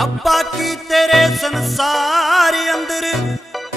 ਰੱਬਾ ਕੀ ਤੇਰੇ ਸੰਸਾਰ ਅੰਦਰ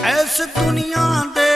ਐਸ ਦੁਨੀਆ ਦੇ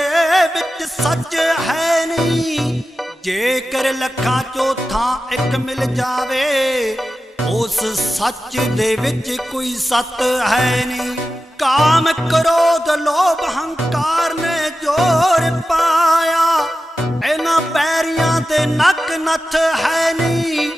ਵਿੱਚ ਸੱਚ ਹੈ ਨਹੀਂ? ਜੇਕਰ ਲੱਖਾਂ ਚੋਂ ਇੱਕ ਮਿਲ ਜਾਵੇ, ਉਸ ਸੱਚ ਦੇ ਵਿੱਚ ਕੋਈ ਸੱਤ ਹੈ ਨਹੀਂ। ਕਾਮ ਕਰੋਧ, ਲੋਭ, ਹੰਕਾਰ ਨੇ ਜੋਰ ਪਾਇਆ, ਇਹਨਾਂ ਪੈਰੀਆਂ ਤੇ ਨੱਕ ਨੱਥ ਹੈ ਨਹੀਂ।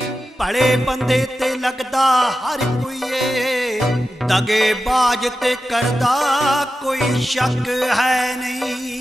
ਭਲੇ ਬੰਦੇ ਤੇ ਲੱਗਦਾ ਹਰ ਕੋਈ ਏ। ਦਗੇ ਬਾਜ ਤੇ ਕਰਦਾ ਕੋਈ ਸ਼ੱਕ ਹੈ ਨਹੀਂ।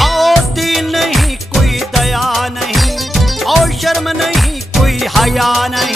ਆਉਤੀ ਨਹੀਂ ਕੋਈ ਦਇਆ ਨਹੀਂ ਔਰ ਸ਼ਰਮ ਨਹੀਂ ਕੋਈ ਹਯਾ ਨਹੀਂ।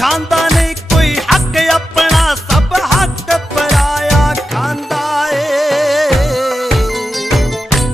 ਖਾਂਦਾ ਨਹੀਂ, ਕੋਈ ਹੱਕ ਆਪਣਾ ਸਭ ਹੱਕ ਪਰਾਇਆ ਖਾਂਦਾ ਏ।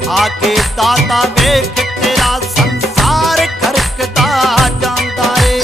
ਆ ਕੇ ਦਾਤਾ ਵੇਖ ਤੇਰਾ ਸੰਸਾਰ ਖਰਕਦਾ ਜਾਂਦਾ ਏ।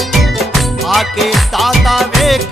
ਆ ਕੇ ਦਾਤਾ ਵੇਖ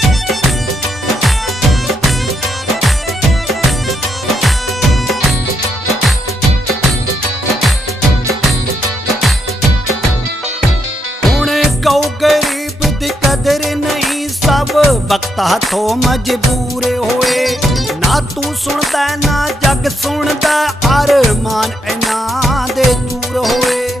ਸਭ ਹੱਥੋਂ ਮਜਬੂਰ ਹੋਏ। ਨਾ ਤੂੰ ਸੁਣਦਾ, ਨਾ ਜੱਗ ਸੁਣਦਾ, ਅਰਮਾਨ ਇਹਨਾਂ ਦੇ ਦੂਰ ਹੋਏ।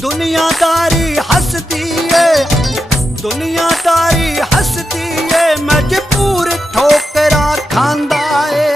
ਦੁਨੀਆਦਾਰੀ ਹੱਸਦੀ ਏ, ਦੁਨੀਆਦਾਰੀ ਹੱਸਦੀ ਏ, ਮਜਬੂਰ ਠੋਕਰਾਂ ਖਾਂਦਾ ਏ।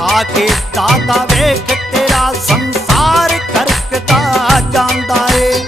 ਆ ਕੇ ਦਾਤਾ ਵੇਖ ਤੇਰਾ ਸੰਸਾਰ ਖਰਕਦਾ ਜਾਂਦਾ ਏ।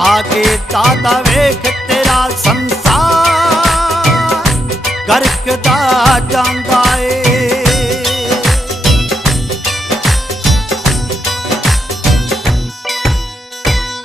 ਆ ਕੇ ਦਾਤਾ ਵੇਖ ਤੇਰਾ ਸੰਸਾਰ ਗਰਕਦਾ ਜਾਂਦਾ ਏ।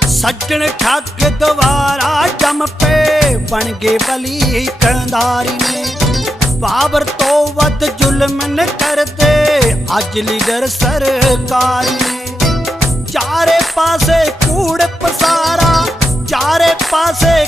ਸੱਜਣ ਠੱਗ ਦਵਾਰਾ ਜੰਮ ਪੇ ਬਣ ਗਏ ਬਲੀ ਕੰਦਾਰੀ ਨੇ। ਬਾਬਰ ਤੋਂ ਵੱਧ ਜ਼ੁਲਮ ਨ ਕਰਦੇ ਅੱਜ ਲੀਡਰ ਸਰਕਾਰੀ ਨੇ। ਚਾਰੇ ਪਾਸੇ ਕੂੜ ਪਸਾਰਾ, ਚਾਰੇ ਪਾਸੇ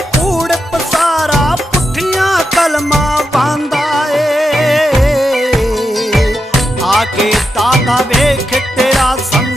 ਕੇ ਦਾਦਾ ਵੇਖ ਤੇਰਾ ਸੰਗ